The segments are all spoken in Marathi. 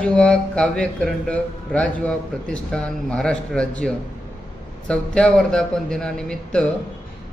राजयुवा काव्यकरंडक राजयुवा प्रतिष्ठान महाराष्ट्र राज्य. चौथ्या वर्धापन दिनानिमित्त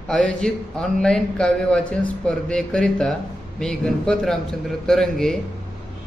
आयोजित ऑनलाईन काव्यवाचन स्पर्धेकरिता मी गणपत रामचंद्र तरंगे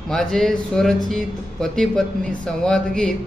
माझे स्वरचित पती पत्नी संवाद गीत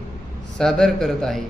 सादर करत आहे.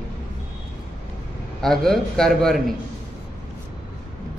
अगं कारभारणी.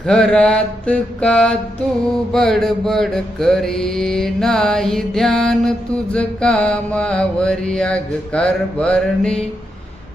घरात का तू बडबड करी? नाही ध्यान तुझ कामावरी आग कारभारणी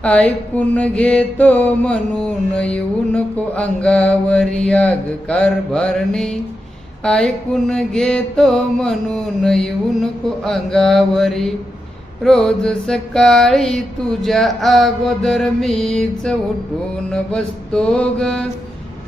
ऐकून घेतो म्हणून येऊ नको अंगावरी आग कारभारणी ऐकून घेतो म्हणून येऊ नको अंगावरी. रोज सकाळी तुझ्या अगोदर मीच उठून बसतो ग.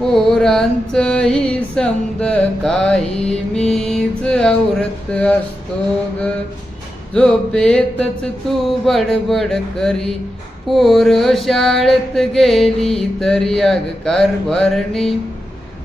पोरांचंही समद काही मीच औरत असतो ग. झोपेतच तू बडबड करी. पोर शाळेत गेली तरी अग कारभारणी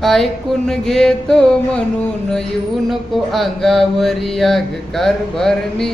ऐकून घेतो म्हणून येऊ नको अंगावरी आग कारभारणी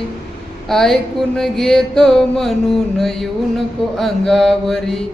ऐकून घेतो म्हणून येऊ नको अंगावरी.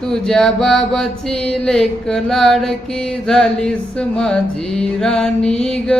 तुझ्या बाबाची लेक लाडकी झालीस माझी राणी ग.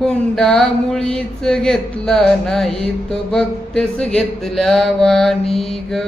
हुंडा मुळीच घेतला नाही तो बघतेस घेतल्या वाणी ग.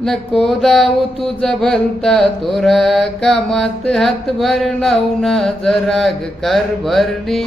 नको दाऊ तुझा भलता तोरा कामात हातभार लावना जराग कारभारणी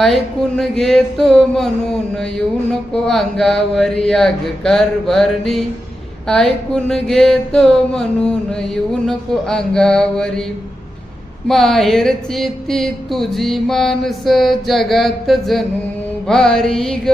ऐकून घेतो म्हणून येऊ नको अंगावर आग कारभारणी ऐकून घेतो म्हणून येऊ नको अंगावरी. माहेरची ती तुझी माणस जगात जणू भारी ग.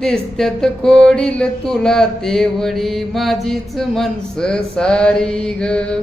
दिसत्यात खोडील तुला तेवढी माझीच मनस सारी ग.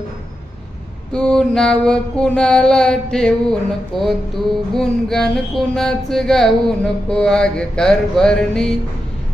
तू नाव कुणाला ठेवू नको? तू गुणगान कुणाच गाऊ नको? आग कारभारणी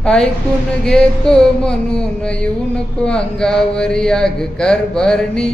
ऐकून घेतो म्हणून येऊ नको अंगावरी आग कारभारणी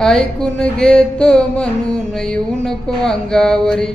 ऐकून घेतो म्हणून येऊ नको अंगावरी.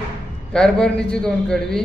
कारभारणीची दोन कडवी.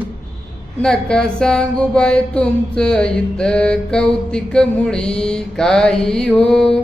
नका सांगू बाय तुमचं इथं कौतिक मुळी काही हो.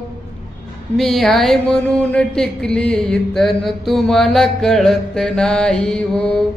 मी हाय म्हणून टिकली इथं तुम्हाला कळत नाही हो.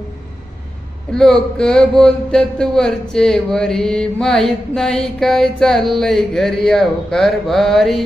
लोक बोलतात वरचे वरी. माहीत नाही काय चाललंय घरी आहो कारभारी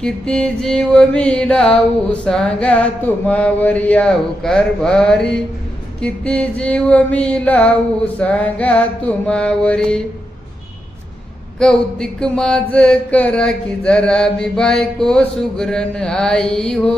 किती जीव मी लावू सांगा तुम्हावरी आहो कारभारी किती जीव मी लावू सांगा तुम्हावरी. कौतिक माझ करा की जरा मी बायको सुगरण आई हो.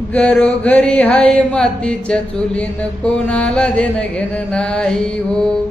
घरोघरी हाय मातीच्या चुलीन कोणाला देणं घेणं नाही हो.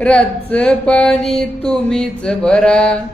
रातचं पाणी तुम्हीच भरा.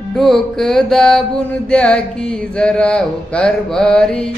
डोकं दाबून द्या की जरा हो कारभारी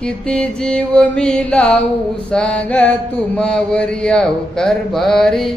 किती जीव मी लावू सांगा तुम्हावर आहो कारभारी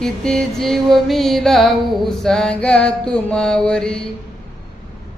किती जीव मी लावू सांगा तुम्हावरी.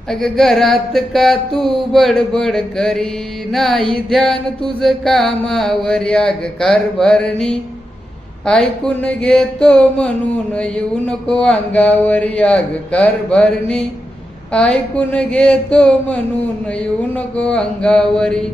अग घरात का तू बडबड करी? नाही ध्यान तुझ कामावरी कर कारभारणी ऐकून घेतो म्हणून येऊ नको अंगावरी आग कारभारणी ऐकून घेतो म्हणून येऊ नको अंगावरी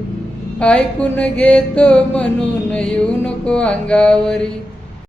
ऐकून घेतो म्हणून येऊ नको अंगावरी.